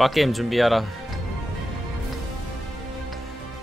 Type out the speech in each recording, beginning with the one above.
빡게임 준비하라.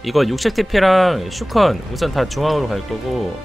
이거 60TP랑 슈컨 우선 다 중앙으로 갈 거고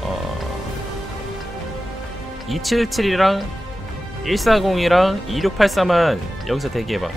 어 277이랑 140이랑 2684만 여기서 대기해봐.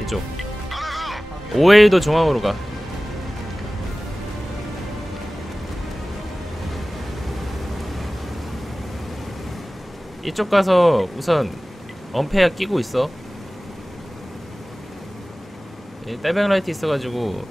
이쪽. 5A도 중앙으로 가. 이쪽 가서 우선 엄폐야 끼고 있어 예, 떼백라이트 있어가지고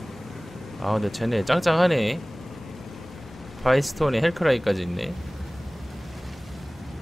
아 근데 쟤네 짱짱하네. 바이스톤에 헬크라이까지 있네.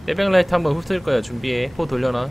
떼백라이트 한번 훑을 거야 준비해. 포 돌려놔.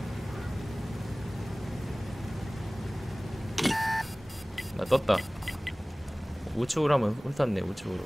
나 떴다. 우측으로 한번 훑었네 우측으로.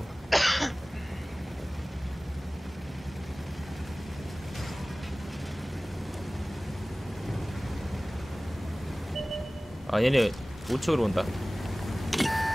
아 얘네 우측으로 온다.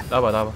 나봐 나봐.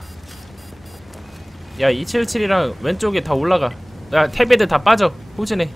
야 277이랑 왼쪽에 다 올라가. 야 탭에들 다 빠져. 후진해.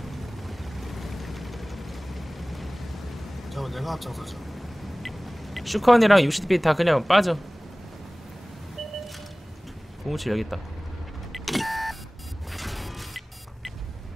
잠깐만 내가 앞장서자 슈컨이랑 60dp 다 그냥 빠져. 057 여기 있다.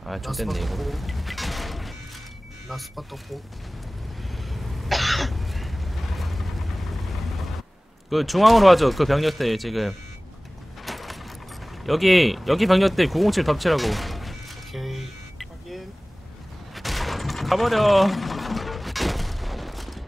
아 좋됐네 이거. 떴고. 나 스팟 떴고 그 중앙으로 하죠. 그 병력들 지금. 여기 여기 병력들 907 덮치라고. 오케이. 확인. 가버려.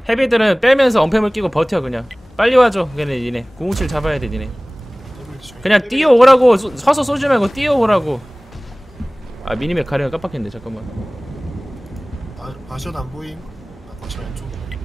헤비들은 빼면서 엄폐물 끼고 버텨 그냥. 빨리 와줘 걔네 니네. 907 잡아야 돼 니네. 그냥 뛰어오라고 쏘- 서서 쏘지 말고 뛰어오라고. 아 minimap 가려면 깜빡했네 잠깐만. 바, 바샷 안 보임? 아 바샷 왼쪽이네.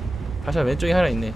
바샤 왼쪽에 하나 있네. 나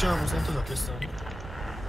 무시하고 센터 잡겠어.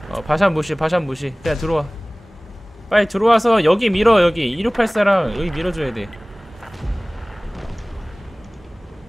어 바샤 무시 바샤 무시. 그냥 들어와. 빨리 들어와서 여기 밀어 여기. 2684랑 여기 밀어줘야 돼.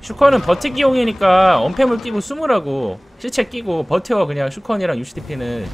슈컨은 버티기용이니까 엄폐물 끼고 숨으라고. 실체 끼고 버텨 그냥 슈컨이랑 UCDP는.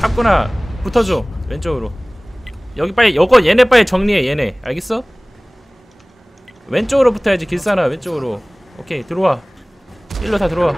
학구나 붙어줘 왼쪽으로. 여기 빨리 여거 얘네 빨리 정리해 얘네. 알겠어? 왼쪽으로 붙어야지 길사나 왼쪽으로. 오케이 들어와 일로 다 들어와.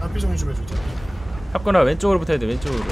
앞비 정리 좀 해주자. 학구나 왼쪽으로 붙어야 돼 왼쪽으로.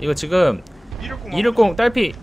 이거 지금 260. 260 딸피.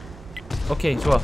오케이 좋아.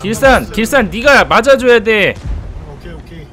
길산. 길산 네가 맞아줘야 돼. 오케이 오케이.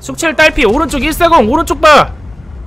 숙칠 딸피 오른쪽 140 오른쪽 봐.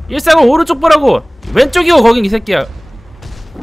140 오른쪽 보라고. 왼쪽이고 거긴 이 새끼야.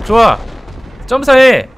좋아. 점사해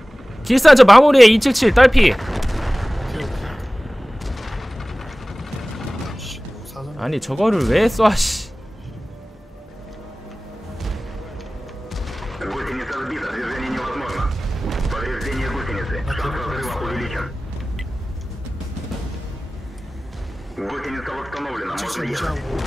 길사 저 마무리에 277 딸피. 아니 저거를 왜 쏴, 씨.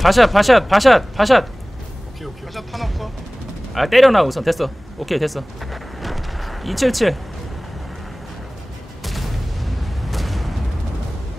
바샷 바샷 바샷 바샷. 오케이 오케이. 바샷 탄 없어 아 때려놔 우선. 됐어. 오케이 됐어. 277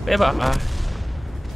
빼봐. 아.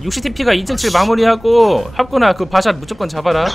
60TP가 277 마무리하고 합구나 그 바샷 무조건 잡아라.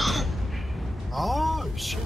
아 씨.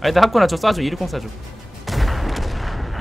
아니다 합구나 저 쏴줘. 260 쏴줘.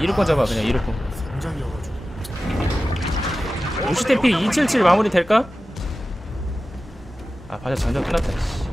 260 잡아 그냥 260 성장이어가지고. 60TP 277 마무리 될까? 아 바샷 장전 끝났다 씨.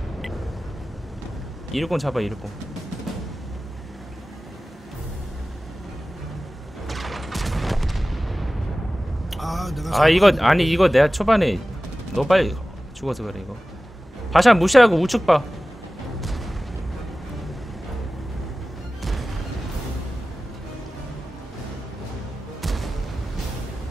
260 잡아 260 아 내가 아 이거. 아니 이거 내가 초반에 너 빨리 죽어서 그래 이거 바샷 무시하고 우측 봐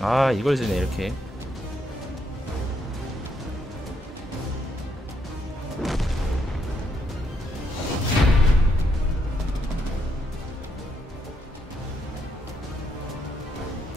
아 이걸 지네 이렇게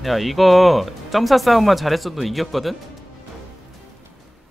야 이거 점사 싸움만 잘했어도 이겼거든?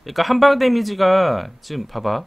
그러니까 한방 데미지가 지금 봐봐.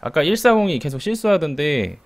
아까 140이 계속 실수하던데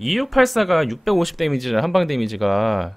2684가 650 데미지를 한방 데미지가.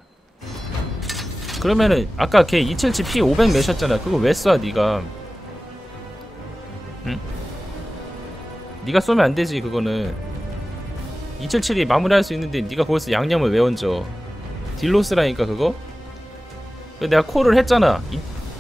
그러면은 아까 걔 277 P 500 매셨잖아. 그거 왜 쏴 니가? 응? 네가 쏘면 안 되지 그거는. 277이 마무리할 수 있는데 네가 거기서 양념을 왜 얹어? 딜로스라니까 그거 내가 콜을 했잖아.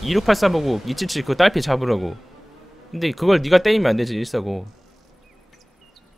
2683 보고 277 그거 딸피 잡으라고. 근데 그걸 네가 때리면 안 되지 149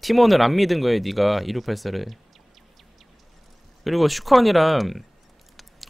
팀원을 안 믿은 거야 네가 2684를. 그리고 슈컨이랑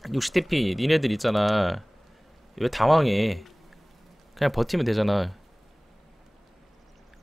60TP 니네들 있잖아. 왜 당황해? 그냥 버티면 되잖아.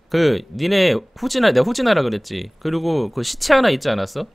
그 니네 후진하 내가 후진하라 그랬지. 그리고 그 시체 하나 있지 않았어?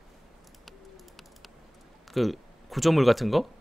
그 구조물 같은 거?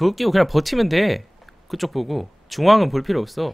그거 끼고 그냥 버티면 돼. 그쪽 보고. 중앙은 볼 필요 없어.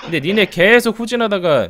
근데 니네 계속 후진하다가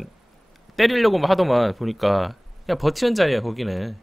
때리려고 하더만 보니까 그냥 버티는 자리야 거기는.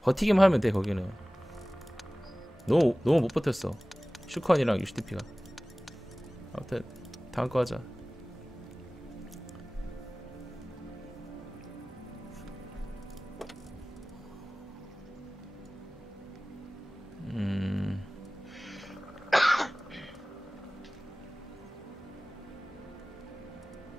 버티기만 하면 돼 거기는. 너무 너무 못 버텼어. 슈컨이랑 UCDP가. 아무튼 다음 거 하자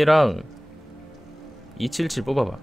오웨이랑 277 뽑아봐.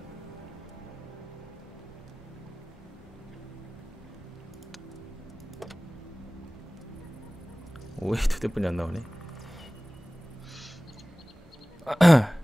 오웨이 두 대뿐이 안 나오네.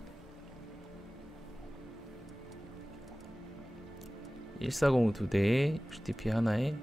140두 대에 HTTP 하나에.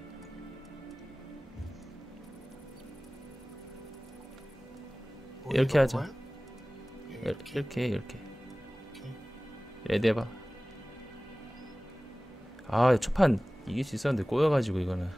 뭐 이렇게 하자. 이렇게 이렇게 이렇게. ready 해봐. 아 초판 이길 수 있었는데 꼬여가지고 이거는.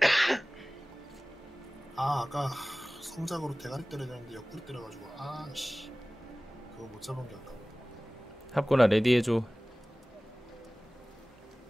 아 아까 성작으로 대가리 때려야 되는데 옆구리 때려가지고. 아씨. 그거 못 잡은 게 아까워 합구나 ready 해줘.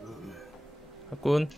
으, 합군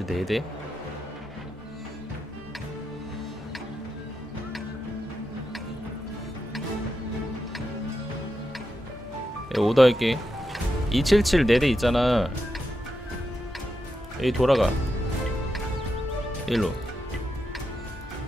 공주 4대. 네, 오더 할게. 277 4대 있잖아. 여기 돌아가. 일로.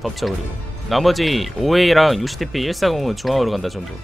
덮쳐 그리고. 나머지 5A랑 60TP 140은 중앙으로 간다 전부.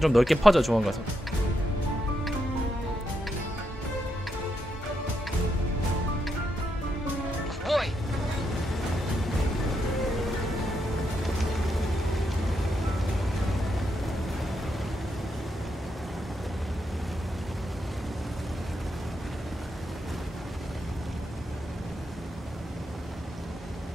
좀 넓게 퍼져 중앙 가서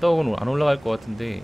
언덕은 안 올라갈 것 같은데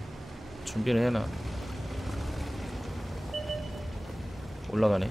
준비는 해놔. 올라가네.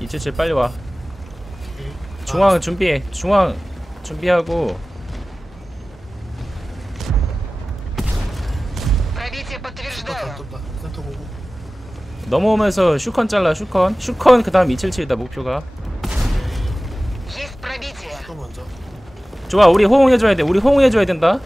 이채채 빨리 와. 중앙 준비해. 중앙 준비하고. 넘어오면서 슈컨 잘라 슈컨. 슈컨 그 다음 277이다 목표가. 좋아 우리 호응해줘야 돼. 우리 호응해줘야 된다.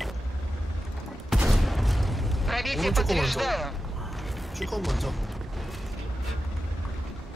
오른쪽 거 먼저. 출건 먼저.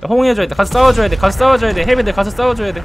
호응해줘야 돼. 가서 싸워줘야 돼. 가서 싸워줘야 돼. 헤비들 가서 싸워줘야 돼.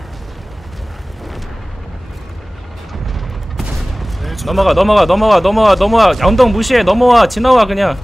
네, 넘어가 넘어가 넘어가 넘어가 넘어가 언덕 무시해. 넘어와. 지나와 그냥.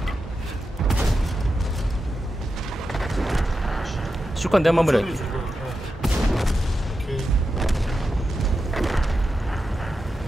아, 슈컨 내맘무리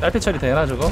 딸피 처리 되나 저거?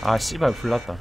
아 씨발 불났다.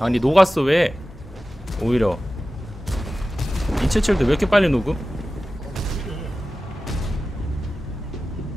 아니 녹았어 왜 오히려 277도 왜 이렇게 빨리 녹음?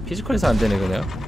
피지컬에서 안 되네 그냥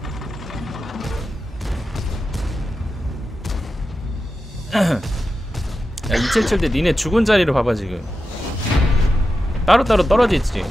야 277대 니네 죽은 자리를 봐봐 지금. 따로따로 떨어져 있지.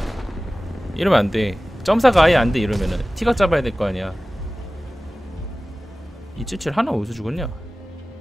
이러면 안돼. 점사가 아예 안 돼 이러면은. 티가 잡아야 될 거 아니야. 277 하나 어디서 죽었냐?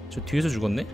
저 뒤에서 죽었네?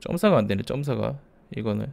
점사가 안 되네 점사가. 이거는.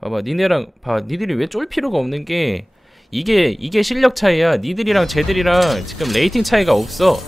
봐봐 니네랑 봐 니들이 왜 쫄 필요가 없는 게 이게 이게 실력 차이야. 니들이랑 쟤들이랑 지금 rating 차이가 없어.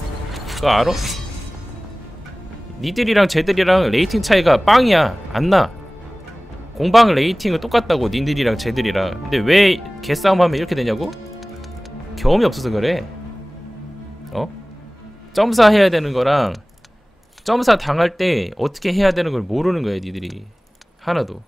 그거 알아? 니들이랑 쟤들이랑 rating 차이가 빵이야. 안나. 공방 rating은 똑같다고 니들이랑 쟤들이랑. 근데 왜 개싸움 하면 이렇게 되냐고? 경험이 없어서 그래. 어? 점사 해야 되는 거랑 점사 당할 때 어떻게 해야 되는 걸 모르는 거야 니들이. 하나도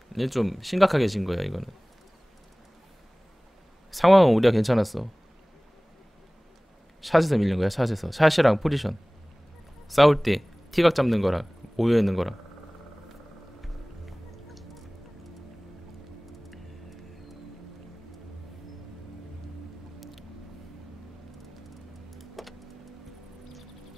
이제 좀 심각하게 진 거야 이거는. 상황은 우리가 괜찮았어. 샷에서 밀린 거야 샷에서. 샷이랑 포지션. 싸울 때 티각 잡는 거랑 모여 있는 거랑.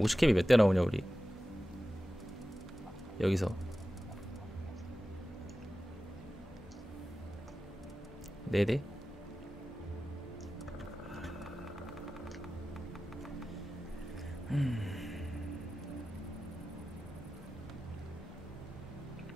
오십캡이 몇 대 나오냐 우리? 여기서 네 대?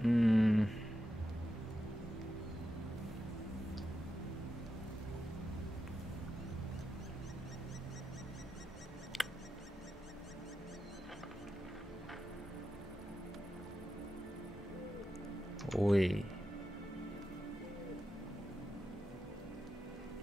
음. 오이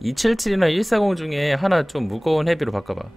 277이나 140 중에 하나 좀 무거운 헤비로 바꿔봐.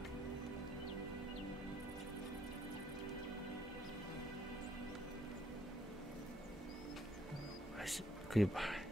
아씨 그게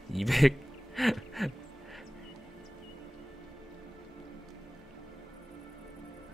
200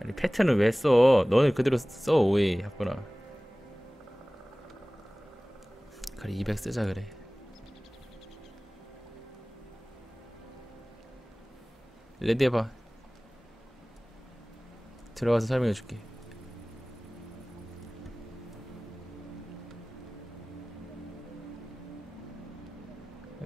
아니 패턴을 왜 써? 너는 그대로 써 오이 했구나. 그래 200 쓰자 그래 ready 해봐. 들어가서 설명해 줄게.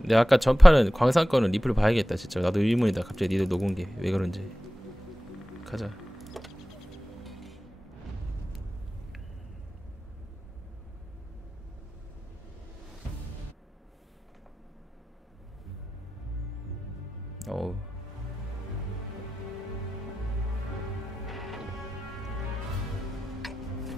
내가 아까 전파는 광산 거는 리플 봐야겠다 진짜. 나도 의문이다 갑자기 니들 녹은 게. 왜 그런지. 가자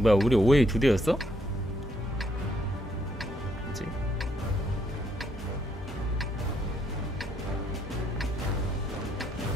뭐야 우리 5회 두 대였어? 그치?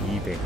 이백.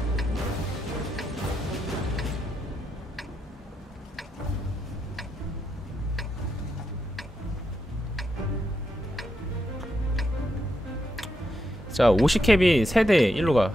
자 50캡이 세대 일로 가.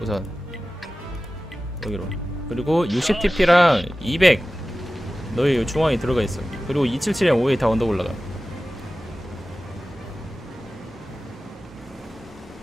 우선. 여기로. 그리고 60TP랑 200 너희 중앙에 들어가 있어. 그리고 277이랑 5에 다 언덕 올라가.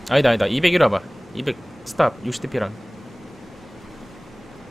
아니다 아니다 200이로 와봐. 200 스탑 60TP랑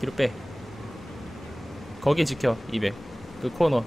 뒤로 빼. 거기 지켜 200. 그 코너.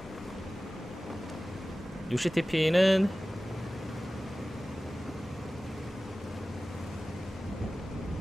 60TP는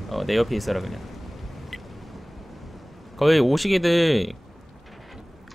어 내 옆에 있어라 그냥. 거의 오시기들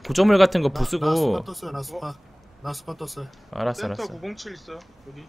구조물 같은 거 나- 나 스파 부수고 떴어요 나 스파 나 스파 떴어요. 알았어 센터 알았어. 907 있어요 여기.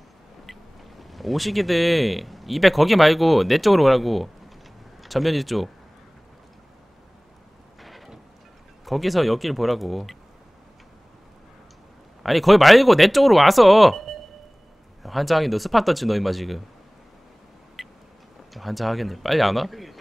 오시기들 200 거기 말고 내 쪽으로 오라고. 전면지 쪽. 거기서 여길 보라고. 아니 거기 말고 내 쪽으로 와서. 환장하긴 너 스팟 떴지 너 임마 지금. 환장하겠네. 빨리 안 와? 200 얘기야. 응 200이야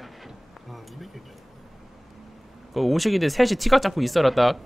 그 오시기들 셋이 티가 잡고 있어라 딱.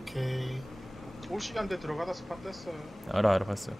오케이. 올 시간대 들어가다 스팟 뗐어요. 알아 알아 봤어.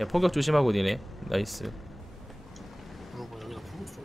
야 포격 조심하고 니네. 나이스. 그러고 여기다 포구 쏘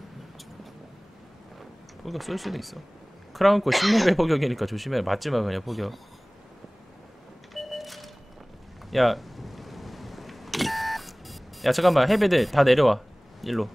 포격 쏠 수도 있어. 크라운 거 16배 포격이니까 조심해. 맞지마 그냥 포격. 야. 야 잠깐만. 해배들 다 내려와. 일로.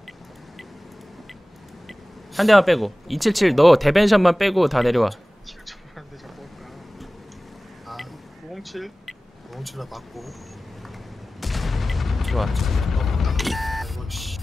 한 대만 빼고. 277너 대벤션만 빼고 다 내려와. 7천만인데 자꾸 올까? 아907 노홍칠라 맞고. 좋아. 아이고 씨.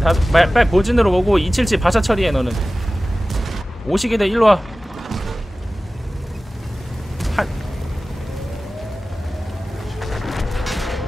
다 빨리, 빨리 보진으로 오고 277 바샤 처리해 너는. 오시게들 일로 와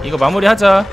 이거 마무리하자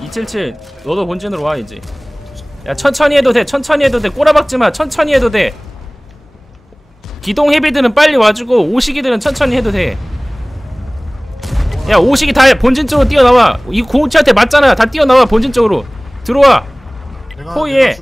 (277) 너도 본진으로 와 이제 야 천천히 해도 돼 천천히 해도 돼 꼬라박지마 천천히 해도 돼 기동 헤비들은 빨리 와주고 오시기들은 천천히 해도 돼. 야 오시기 다 본진 쪽으로 뛰어나와. 이 고우치한테 맞잖아. 다 뛰어나와 본진 쪽으로. 들어와. 호의해.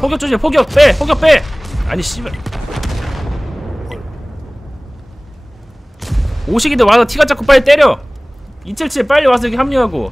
포격 조심. 포격 빼. 포격 빼. 아니 씨발. 오시기들 와서 티가 자꾸 빨리 때려. 277 빨리 와서 여기 합류하고.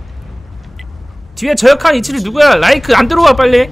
뒤에 저역한 277 누구야? 라이크 안 들어와 빨리.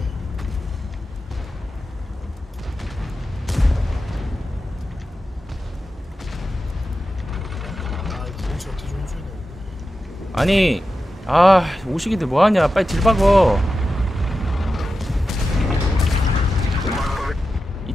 아니 아 오시기들 뭐하냐 빨리 딜 박어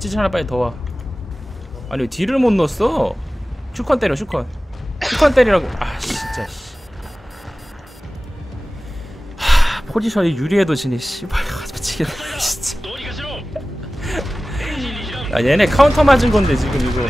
이치치 하나 빨리 더와. 아니 왜 deal을 못 넣었어? 슈컨 때려 슈컨. 슈컨 때리라고. 아 진짜 씨. 하, 포지션이 유리해도 지네 씨발. 미치겠네 진짜. 야 얘네 카운터 맞은 건데 지금 이거.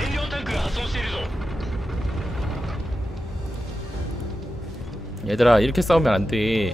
얘들아 이렇게 싸우면 안돼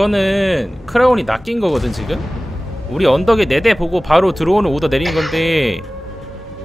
이거는 크라운이 낚인 거거든 지금? 우리 언덕에 네대 보고 바로 들어오는 오더 내린 건데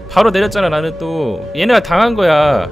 바로 내렸잖아 나는 또. 얘네가 당한 거야.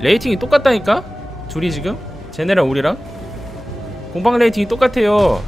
rating이 똑같다니까? 둘이 지금? 쟤네랑 우리랑? 공방 rating이 똑같아요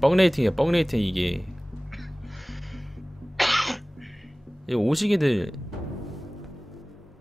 뻥 rating이야 뻥 rating 이게. 이 오시기들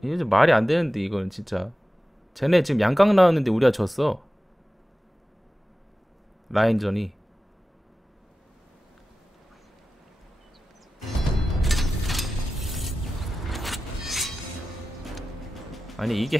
이게 좀 말이 안 되는데 이건 진짜. 쟤네 지금 양강 나왔는데 우리가 졌어. 라인전이. 아니 이게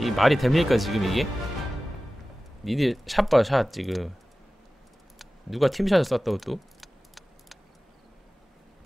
이 말이 됩니까 지금 이게? 니들 샷봐 샷 지금. 누가 팀샷을 쐈다고 또?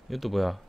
이것도 뭐야?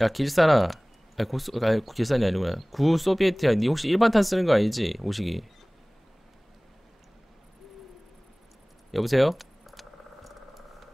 야 길사나. 아니 고소 아니 길산이 아니구나. 구 소비에트야. 니 혹시 일반탄 쓰는 거 아니지? 오시기 여보세요?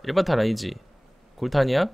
일반탄 아니지 골탄이야?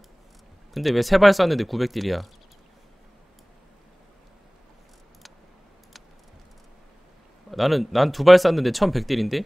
근데 왜 세 발 쐈는데 900딜이야? 나는 난 두 발 쐈는데 1100딜인데?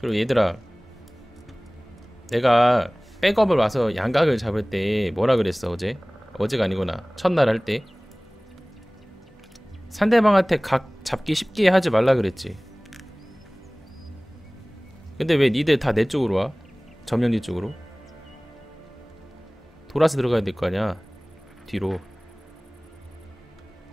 그리고 얘들아 내가 백업을 와서 양각을 잡을 때 뭐라 그랬어 어제? 어제가 아니구나 첫날 할때 상대방한테 각 잡기 쉽게 하지 말라 그랬지. 근데 왜 니들 다 내 쪽으로 와? 점령지 쪽으로? 돌아서 들어가야 될 거 아니야. 뒤로.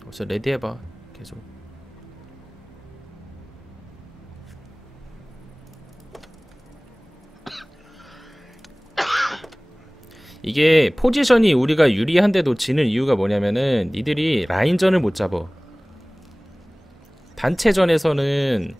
그래서 ready 해봐. 계속. 이게 포지션이 우리가 유리한데도 지는 이유가 뭐냐면은 니들이 라인전을 못 잡어. 단체전에서는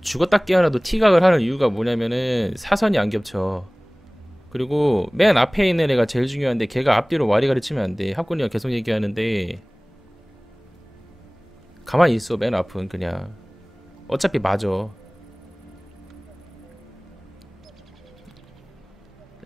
죽었다 깨어나도 티각을 하는 이유가 뭐냐면은 사선이 안 겹쳐. 그리고 맨 앞에 있는 애가 제일 중요한데 걔가 앞뒤로 와리가리 치면 안 돼. 합군이가 계속 얘기하는데 가만히 있어 맨 앞은 그냥 어차피 맞아.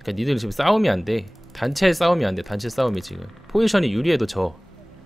그러니까 니들 지금 싸움이 안 돼. 단체 싸움이 안 돼. 단체 싸움이 지금 포지션이 유리해도 져.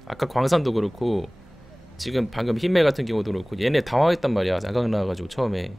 아까 광산도 그렇고 지금 방금 힘멜 같은 경우도 그렇고 얘네 당황했단 말이야. 자각 나와가지고 처음에.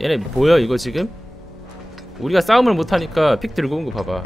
얘네 보여 이거 지금? 우리가 싸움을 못하니까 pick 들고 온 거 봐봐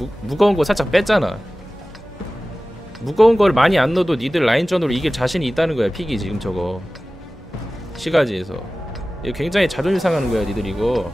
무, 무거운 거 살짝 뺐잖아. 무거운 걸 많이 안 넣어도 니들 라인전으로 이길 자신이 있다는 거야 pick이 지금 저거. 시가지에서. 이거 굉장히 자존심 상하는 거야 니들 이거.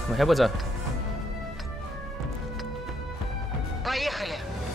한번 해보자.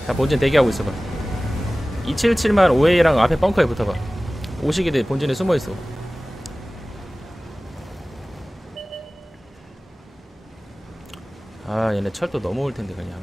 자 본진 대기하고 있어봐. 277만 5A랑 앞에 벙커에 붙어봐. 오시기들 본진에 숨어있어. 아 얘네 철도 넘어올 텐데 그냥.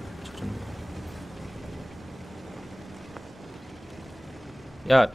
야!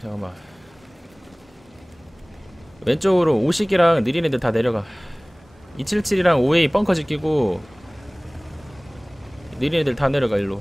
잠깐만. 왼쪽으로 오식이랑 느린 애들 다 내려가. 277이랑 5A 벙커 지키고 애들 다 내려가 일로.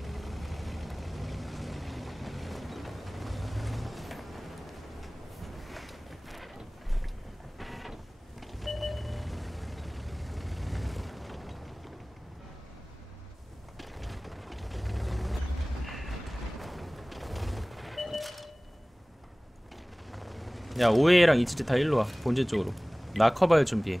야 5A랑 277다 일로 와 본진 쪽으로. 나 커버할 준비해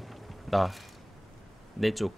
나 내 쪽.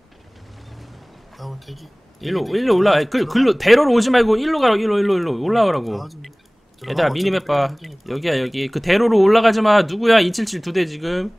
다음 대기. 일로 일로 올라 글 글로 대로로 오지 말고 일로 가라. 일로 일로 일로 올라오라고. 얘들아 미니맵 봐. 여기야 여기. 그 대로로 올라가지 마. 누구야? 277 두 대 지금.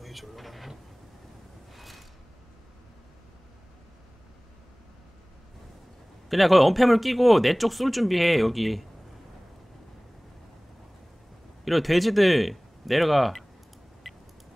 가네. 그냥 거기 언팸을 끼고 내 쪽 쏠 준비해 여기. 이로 돼지들. 내려가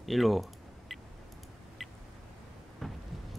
일로.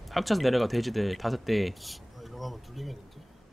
합쳐서 내려가 돼지들. 다섯 대맨 아, 일로 가면 뚫리겠는데?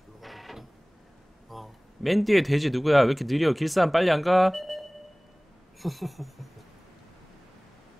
일로 가야겠다. 어. 뒤에 돼지 누구야? 왜 이렇게 느려? 길싸움 빨리 안 가?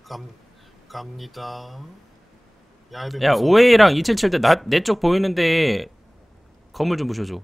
감 갑니다. 야이백 야 5A랑 277내쪽 보이는데 건물 좀 부셔줘.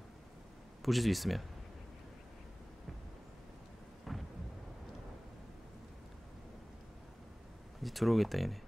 보실 수 있으면 이제 들어오겠다 얘네.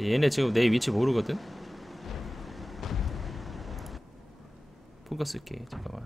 얘네 지금 내 위치 모르거든? 포커 쓸게 잠깐만.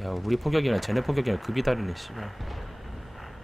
야 우리 포격이랑 쟤네 포격이랑 급이 다르네 씨발.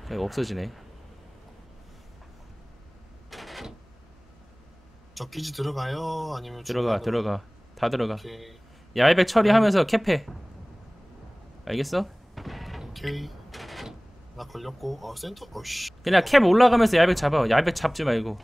그냥 없어지네. 적기지 들어가요? 아니면 들어가? 들어가. 다 들어가. 오케이. 야이백 처리하면서 캡해. 알겠어? 오케이. 나 걸렸고 어 센터 어씨 그냥 캡 올라가면서 야이백 잡아 야이백 잡지 말고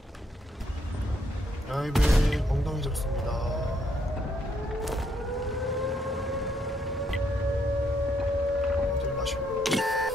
야이백 엉덩이 잡습니다. 어딜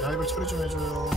야이백 처리 좀 해줘요.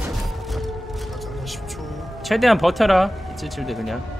나 장난 10초. 최대한 버텨라 277대 그냥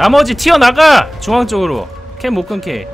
나머지 튀어나가! 중앙 쪽으로. 캡 못 끊게.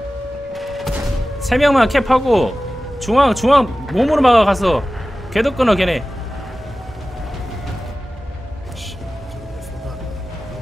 세 명만 캡하고 중앙 중앙 몸으로 막아가서 걔도 끊어 걔네.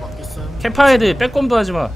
맞겠음? 캡파헤드 빼꼼도 하지마.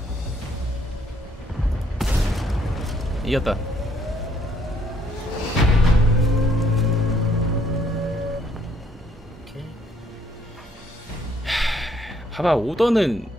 이겼다. 봐봐 오더는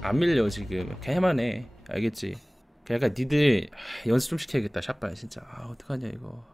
안 밀려 지금 개만해 알겠지 그러니까 니들 하, 연습 좀 시켜야겠다 샷발 진짜 아 어떡하냐 이거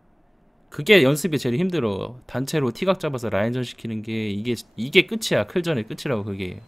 그게 연습이 제일 힘들어. 단체로 티각 잡아서 라인전 시키는 게 이게 이게 끝이야. 클전의 끝이라고 그게.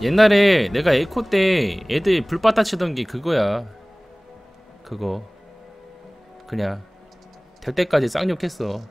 옛날에 내가 에코 때 애들 불빠따 치던 게 그거야. 그거. 그냥 될 때까지 쌍욕했어.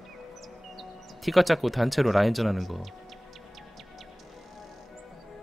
티각 잡고 단체로 라인 전 하는 거.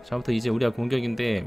자부터 이제 우리가 공격인데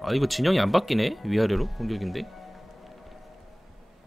아 이거 진영이 안 바뀌네? 위아래로? 공격인데?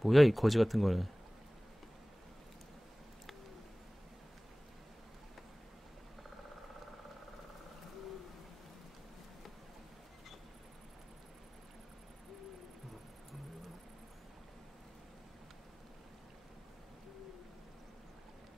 뭐야 이 거지 같은 거는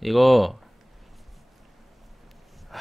이거. 하...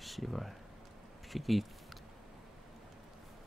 씨발. 픽이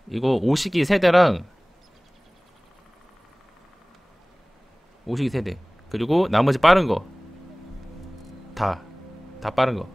이거 오시기 세대랑 오시기 세대. 그리고 나머지 빠른 거. 다. 다 빠른 거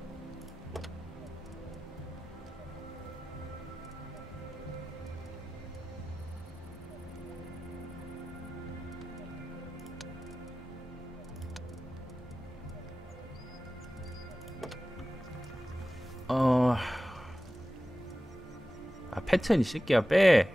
패턴 이 새끼야 빼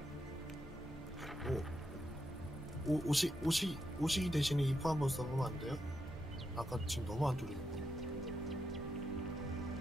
오, 오시 오시 오시기 대신에 이프 한번 써보면 안 돼요? 아까 지금 너무 안 뚫리고.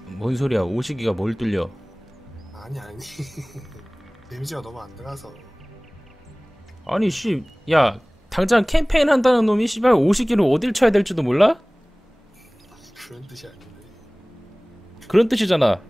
뭔 소리야 오시기가 뭘 뚫려 아니 아니. 데미지가 너무 안 들어가서. 아니 씨야 당장 캠페인 한다는 놈이 씨발 오시기를 어딜 쳐야 될지도 몰라? 그런 뜻이 아닌데. 그런 뜻이잖아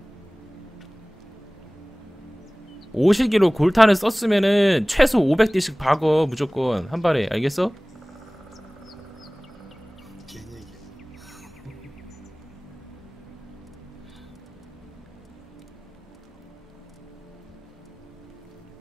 오시기로 골탄을 썼으면은 최소 500딜씩 박어 무조건. 한 발에. 알겠어?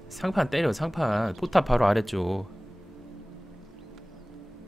상판 때려 상판. 포탑 바로 아래쪽.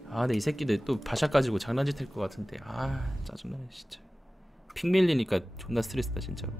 아 근데 이 새끼들 또 바샷 가지고 장난짓 할 것 같은데. 아 짜증나 진짜. 픽 밀리니까 존나 스트레스다 진짜로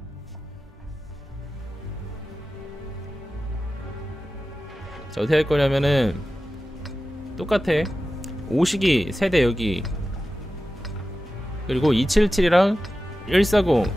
자 어떻게 할 거냐면은 똑같아. 오시기 세대 여기. 그리고 277이랑 140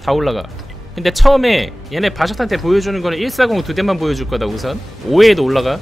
다 올라가. 근데 처음에 얘네 바샷한테 보여주는 거는 140 두 대만 보여줄 거다 우선. 5회에도 올라가.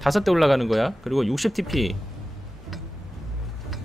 다섯 대 올라가는 거야. 그리고 60TP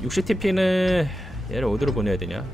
60TP는 얘를 어디로 보내야 되냐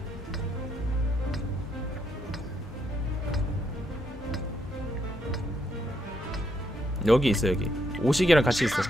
여기 있어 여기. 오시기랑 같이 있어.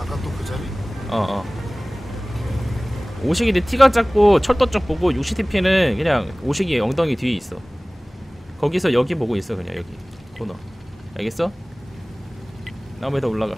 아까 또 그 자리? 어어. 오시기 내 티가 작고 철도 쪽 보고 60TP는 그냥 오시기 엉덩이 뒤에 있어. 거기서 여기 보고 있어 그냥 여기. 코너. 알겠어? 나무에다 올라가.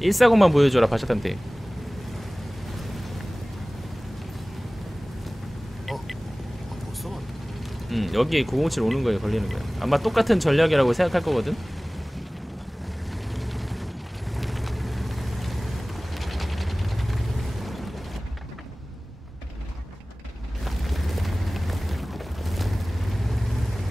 140만 보여줘라 바샷한테. 아, 벌써 왔네. 응 여기 907 오는 거에 걸리는 거야. 아마 똑같은 전략이라고 생각할 거거든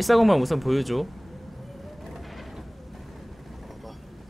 일사공만 우선 보여줘.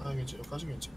아 괜찮아. 여기까지 괜찮아.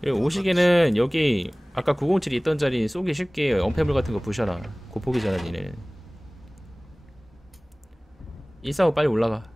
그리고 오시기는 여기 아까 907이 있던 자리 쏘기 쉽게 엄폐물 같은 거 부셔라 고폭이잖아 니네 145 빨리 올라가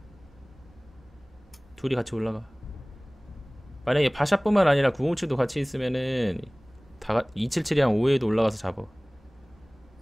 둘이 같이 올라가 만약에 바샤뿐만 아니라 907도 같이 있으면은 다 277이랑 5회도 올라가서 잡어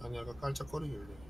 아니 아까 깔짝거리길래.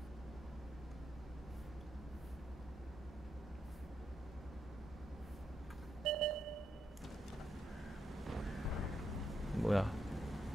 뭐야?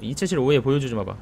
277 5회 보여주지 마봐.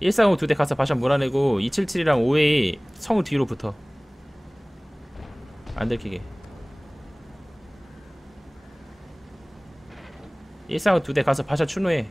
145 두 대 가서 바샤 몰아내고 277이랑 5회 성 뒤로 붙어. 안 들키게. 145 두 대 가서 바샤 추노해.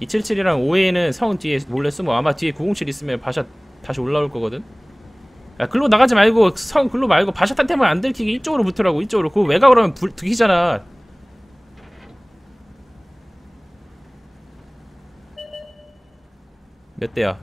277이랑 5회는 성 뒤에 몰래 숨어. 아마 뒤에 907 있으면 바샤 다시 올라올 거거든. 야 글로 나가지 말고 성 글로 말고 바샤한테만 안 들키게 이쪽으로 붙으라고. 이쪽으로. 그거 왜가 그러면 불 들키잖아 몇 대야?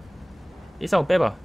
135 빼봐.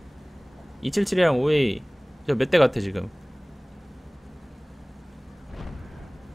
277이랑 5회 저몇 대 같아 지금?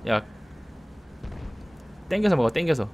야. 땡겨서 먹어 땡겨서.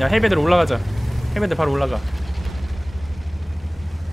야 해배들 올라가자. 해배들 바로 올라가.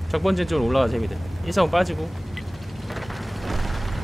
적번진 쪽으로 올라가자 해배들. 1사원 빠지고.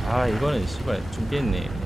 아 이거는 씨발 준비했네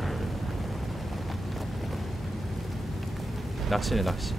낚시네 낚시.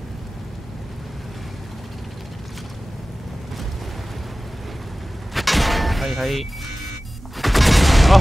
하이 하이. 아!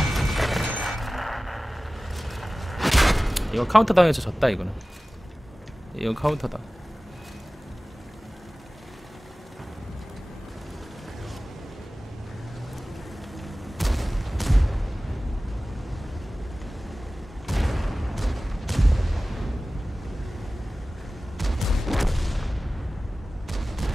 이거 카운터 당해서 졌다 이거는. 이건 카운터다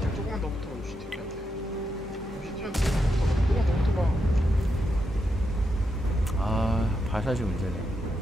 그냥 조금만 더 붙어봐 UCTV한테 UCTV한테 조금만 더 붙어봐 아 발사지 문제네.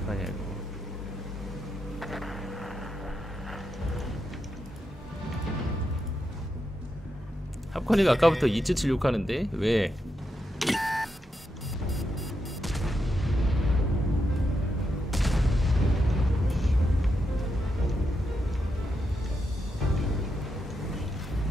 어떡하냐 이거 합컨이가 아까부터 2776 하는데? 왜?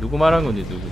누구 말한 건데 누구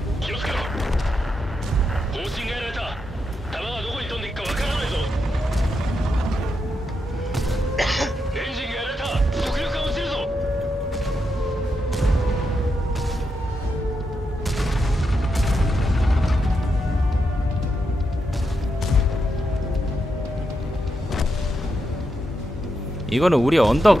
이거는 우리 언덕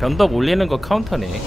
변덕 올리는 거 카운터네.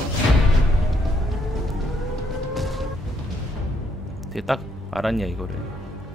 되게 딱 알았냐 이거를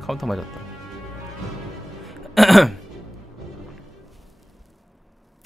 카운터 맞았다.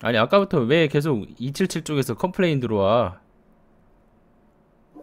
아니 아까부터 왜 계속 277 쪽에서 complain 들어와?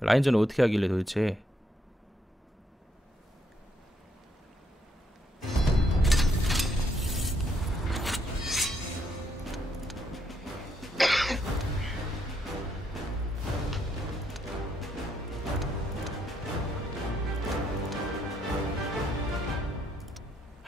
라인전을 어떻게 하길래 도대체?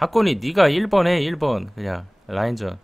학권이 네가 1번 해 1번 그냥 라인전.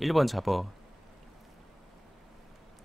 1번 잡어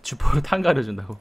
주포로 탄 가려준다고.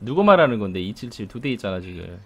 누구 말하는 건데? 277 두 대 있잖아 지금.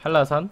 한라산?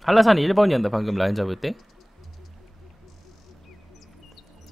한라산이 1번이었나 방금 라인 잡을 때?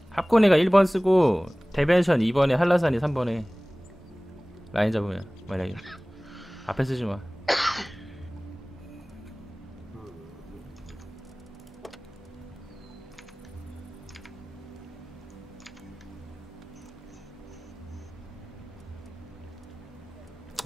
합권이가 1번 쓰고 대벤션 2번에 한라산이 3번에 라인 잡으면 만약에 앞에 쓰지 마.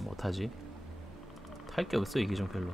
못하지. 탈 게 없어 이 기종 별로.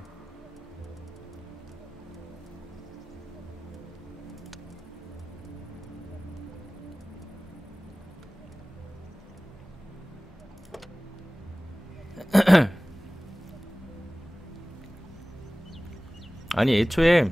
아니 애초에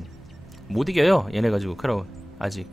못 이겨요. 얘네 가지고. 크라운 아직.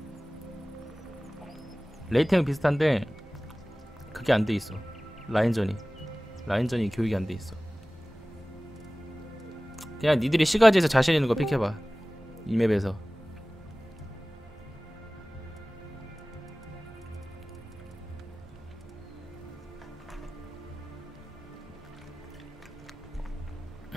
레이팅은 비슷한데 그게 안 돼 있어. 라인전이. 라인전이 교육이 안 돼 있어. 그냥 니들이 시가지에서 자신 있는 거 픽해봐. 이 맵에서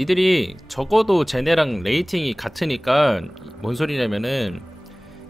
니들이 적어도 쟤네랑 레이팅이 같으니까 뭔 소리냐면은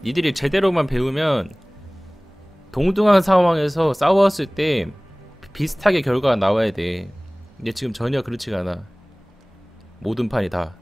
니들이 제대로만 배우면 동등한 상황에서 싸웠을 때 비슷하게 결과가 나와야 돼. 근데 지금 전혀 그렇지가 않아. 모든 판이 다.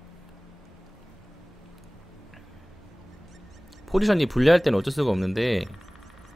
포지션이 불리할 때는 어쩔 수가 없는데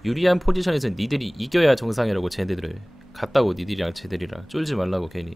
유리한 포지션에서 니들이 이겨야 정상이라고 쟤네들을 갔다고 니들이랑 쟤들이랑 쫄지 말라고 괜히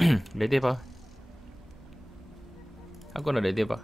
ready 해봐 하거나 ready 해봐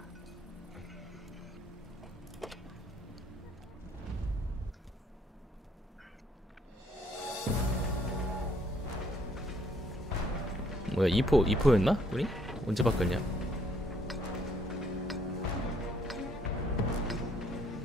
뭐야 2포 2포였나? 우리? 언제 바꿨냐?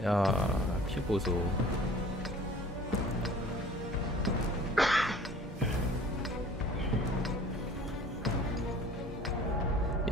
야 피고소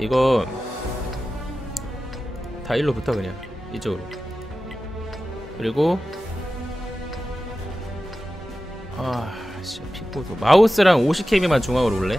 이거 다 일로 붙어 그냥. 이쪽으로. 그리고 아 씨, 피고소 마우스랑 50kb만 중앙으로 올래?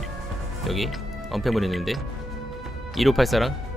여기? 언패물 있는데? 1584랑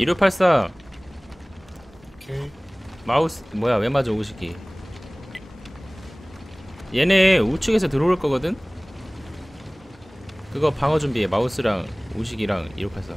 (1584) 오케이. 마우스 뭐야 왜 맞아 우식이 얘네 우측에서 들어올 거거든? 그거 방어 준비해 마우스랑 우식이랑 1584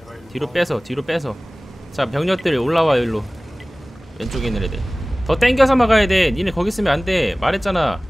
내가 일로 뒤로 가. 빼서 뒤로 빼서. 자 병력들 올라와 일로. 왼쪽에 있는 애들. 더 땡겨서 막아야 돼. 니네 거기 있으면 안돼. 말했잖아.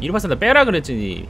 1584나 빼라 그랬지 니.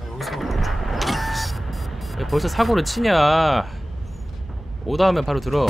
나 여기서 먹을 줄. 아, 씨. 왜 벌써 사고를 치냐? 오다 하면 바로 들어.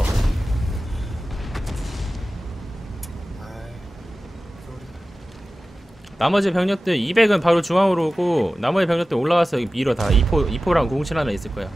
나머지 병력들 200은 바로 중앙으로 오고 나머지 병력들 올라와서 밀어 다 2포, 2포랑 007 하나 있을 거야.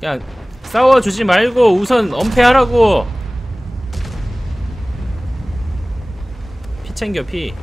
그냥 싸워주지 말고 우선 엄폐하라고! 피 챙겨 피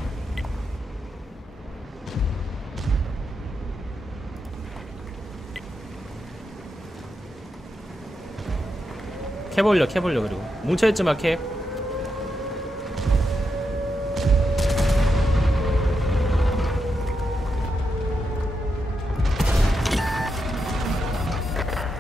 캡 올려 캡 올려 그리고. 뭉쳐있지 마캡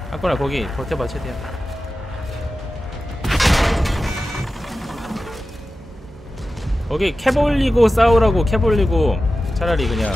아거나 거기 버텨봐 최대한. 거기 캡 올리고 싸우라고 캡 올리고 차라리 그냥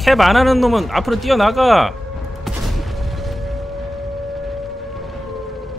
캡 안 하는 놈은 앞으로 뛰어나가.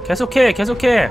계속해, 계속해.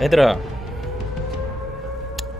얘들아,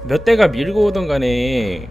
몇 대가 밀고 오던 간에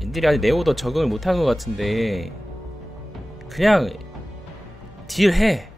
인들이 아직 내 오더 적응을 못한 것 같은데 그냥 딜해.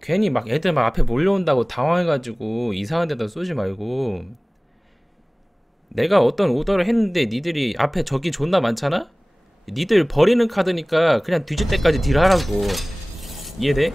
괜히 막 애들 막 앞에 몰려온다고 당황해가지고 이상한 데다 쏘지 말고 내가 어떤 오더를 했는데 니들이 앞에 적이 존나 많잖아? 니들 버리는 카드니까 그냥 뒤질 때까지 딜하라고 이해돼?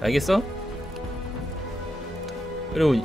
알겠어? 그리고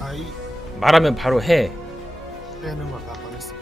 아이. 말하면 바로 해. 빼는 걸 깜빡했어.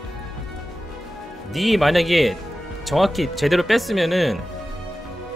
니 만약에 정확히 제대로 뺐으면은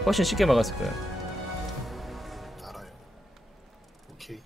훨씬 쉽게 막았을 거야. 알아요. 오케이.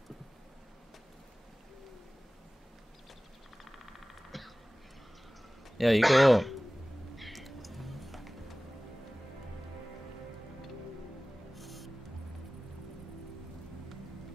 야 이거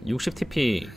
(60TP)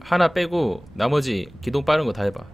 하나 빼고 나머지 기동 빠른 거 다 해봐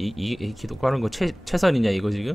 이, 이, 이 기동 빠른 거 최, 최선이냐 이거 지금?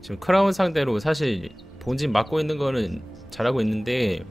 지금 크라운 상대로 사실 본진 막고 있는 거는 잘하고 있는데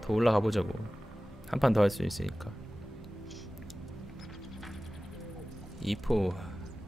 더 올라가 보자고. 한 판 더 할 수 있으니까. 2포.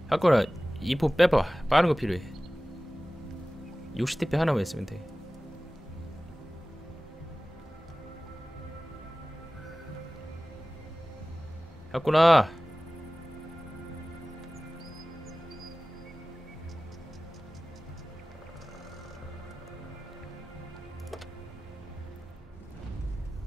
할거라 2포 빼봐. 빠른 거 필요해. 60TP 하나만 있으면 돼 했구나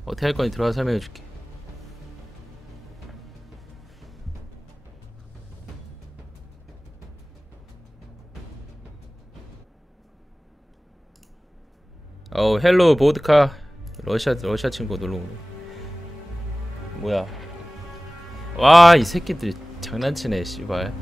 어떻게 할 건지 들어가서 설명해 줄게. 어, hello 보드카 러시아 러시아 친구 놀러 오네. 뭐야? 와, 이 새끼들이 장난치네, 씨발.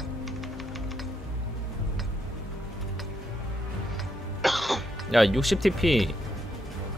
야, 60TP.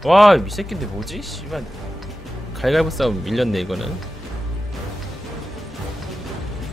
와, 이 새끼들 뭐지? 씨발. 갈갈보 싸움 밀렸네 이거는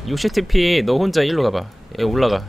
60TP 너 혼자 일로 가봐 여기 올라가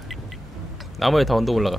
나무에 다 언덕 올라가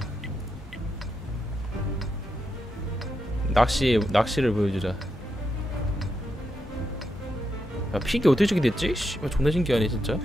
낚시 낚시를 보여주자 야 픽이 어떻게 저기 됐지? 씨발 존나 신기하네 진짜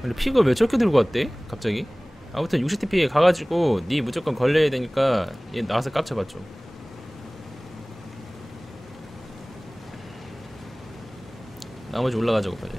근데 픽을 왜 저렇게 들고 왔대? 갑자기? 아무튼 60TP에 가가지고 니 무조건 걸려야 되니까 얘 나와서 깝쳐봐 좀 나머지 올라가자고 빨리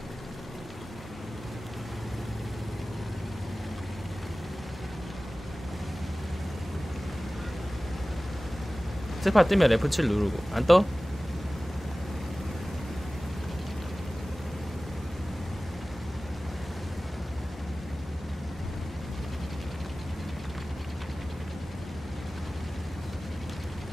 스파 뜨면 F7 누르고. 안 떠?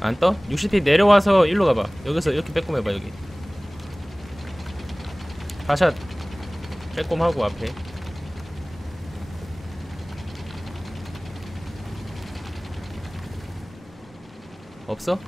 안 떠? 60피 내려와서 일로 가봐. 여기서 이렇게 빼꼼 해봐 여기. 바샷. 빼꼼하고 앞에 없어?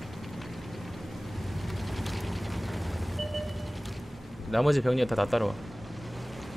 나머지 병력 다, 다 따라와.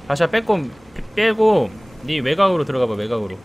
바샷 빼꼼 빼- 빼고 네 외곽으로 들어가봐 외곽으로.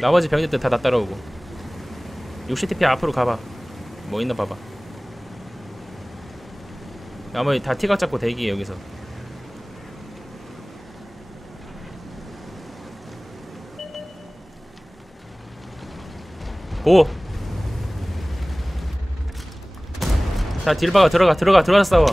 나머지 병력들 다, 다 따라오고. 60TP 앞으로 가봐. 뭐 있나 봐봐. 나머지 다 티각 잡고 대기해 여기서. 고! 자 딜바가 들어가 들어가 들어가서 싸워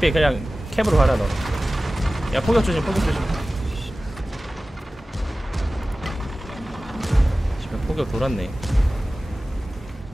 대 그냥 캡으로 가라 너. 야 포격 조심 포격 조심. 씨발 포격 돌았네.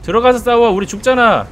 들어가서 싸워 우리 죽잖아.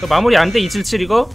그 마무리 안돼 277 이거?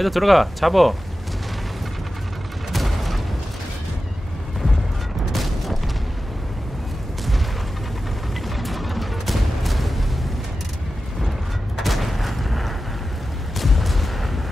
해서 들어가 잡어.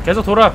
계속 돌아.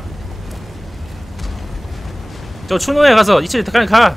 저 추노에 가서 이치리 그냥 가.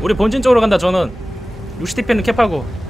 우리 본진 쪽으로 간다 저는. 60TP는 캡하고.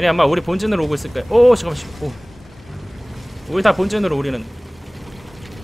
얘네 아마 우리 본진으로 오고 있을 거야. 오 잠깐만. 씨. 오. 우리 다 본진으로 우리는.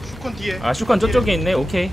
슈컨 뒤에. 아 슈컨 저쪽에 있네. 오케이.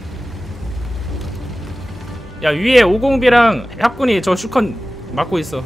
야 위에 5공비랑 합군이 저 슈컨 막고 있어.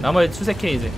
나머지 수색해 이제.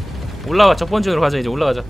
올라와 첫 번째로 가자 이제 올라가자.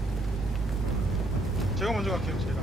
제가 먼저 갈게요 제가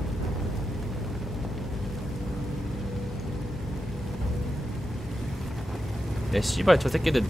내 씨발 저 새끼들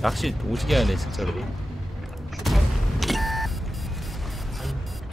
낚시 오지게 하네 진짜로.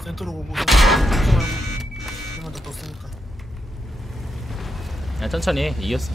센터로 말고 이만 더 떴으니까. 야 천천히 해. 이겼어.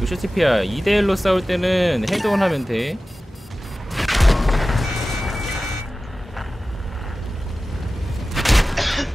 요시티피아 2대1로 싸울 때는 헤드온 하면 돼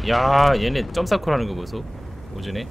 야, 얘네 점사콜 하는 거 보소. 오전에.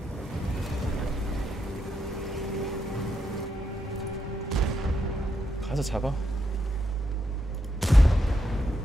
가서 잡아.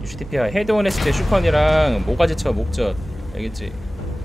UCTP야 헤드온 했을 때 슈컨이랑 모가지 쳐 목젖 알겠지?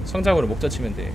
성장으로 목젖 치면 돼.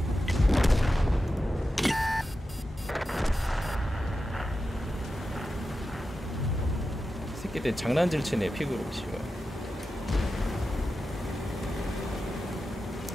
새끼들 장난질 치네 픽으로 씨발.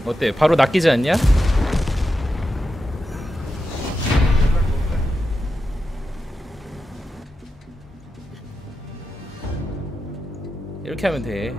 어때? 바로 낚이지 않냐? 이렇게 하면 돼.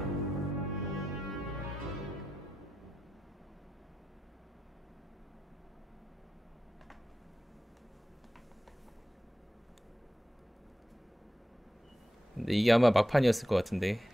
근데 이게 아마 막판이었을 것 같은데.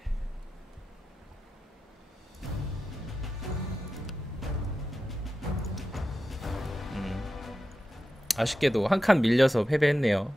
아쉽게도 한 칸 밀려서 패배했네요.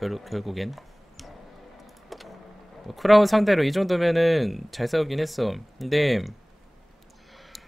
결, 결국엔. 뭐 크라운 상대로 이 정도면은 잘 싸우긴 했어. 근데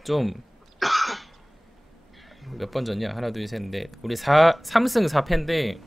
좀 몇번 졌냐? 하나, 둘, 셋, 넷. 우리 4 3승 4패인데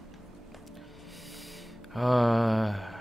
아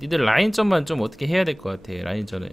니들 라인전만 좀 어떻게 해야 될 것 같아. 라인전을.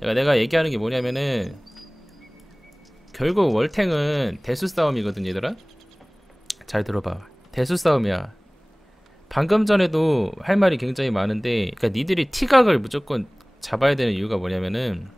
내가 내가 얘기하는 게 뭐냐면은 결국 월탱은 대수 싸움이거든, 얘들아. 잘 들어봐. 대수 싸움이야. 방금 전에도 할 말이 굉장히 많은데 그러니까 니들이 티각을 무조건 잡아야 되는 이유가 뭐냐면은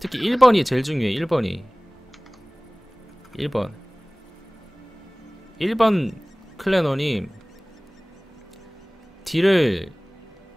특히 1번이 제일 중요해 1번이 1번 1번 클레논이 딜을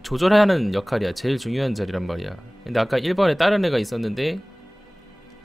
조절하는 역할이야 제일 중요한 자리란 말이야 근데 아까 1번에 다른 애가 있었는데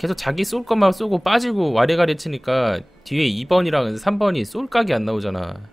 계속 자기 쏠 것만 쏘고 빠지고 와리가리 치니까 뒤에 2번이랑 3번이 쏠각이 안 나오잖아.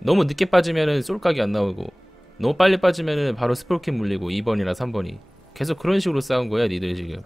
너무 늦게 빠지면은 쏠각이 안 나오고 너무 빨리 빠지면은 바로 스폴킨 물리고 2번이나 3번이. 계속 그런 식으로 싸운 거야 니들 지금.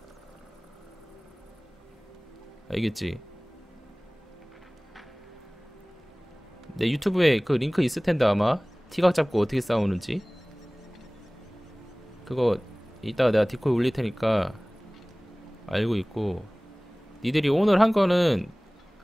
알겠지? 내 유튜브에 그 링크 있을 텐데 아마? 티각 잡고 어떻게 싸우는지? 그거 이따가 내가 디코에 올릴 테니까 알고 있고 니들이 오늘 한 거는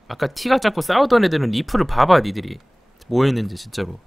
아까 티각 잡고 싸우던 애들은 리프를 봐봐 니들이 뭐 했는지 진짜로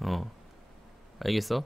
어 알겠어?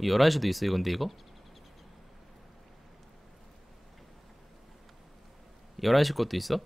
11시도 있어 이건데 이거? 11시 것도 있어?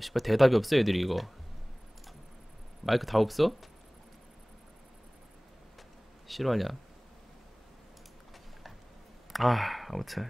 씨발 대답이 없어 애들이 이거 마이크 다 없어? 싫어하냐? 아 아무튼.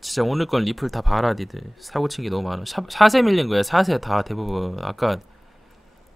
진짜 오늘 건 리플 다 봐라 니들. 사고 친 게 너무 많아. 샤, 샷에 밀린 거야. 샷에 다 대부분. 아까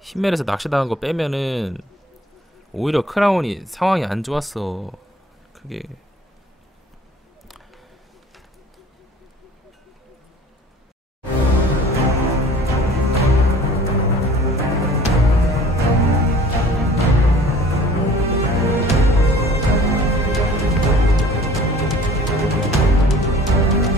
힘멜에서 낚시당한 거 빼면은 오히려 크라운이 상황이 안 좋았어. 그게